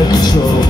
out of control.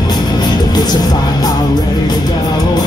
If it's a fight, I'm ready to go.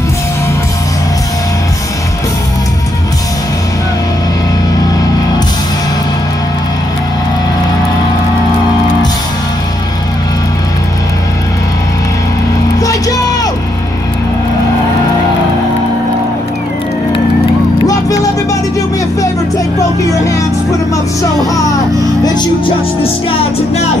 both of your hands, put them up so high that you touch the sky tonight.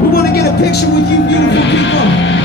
We want to get a picture with you beautiful people.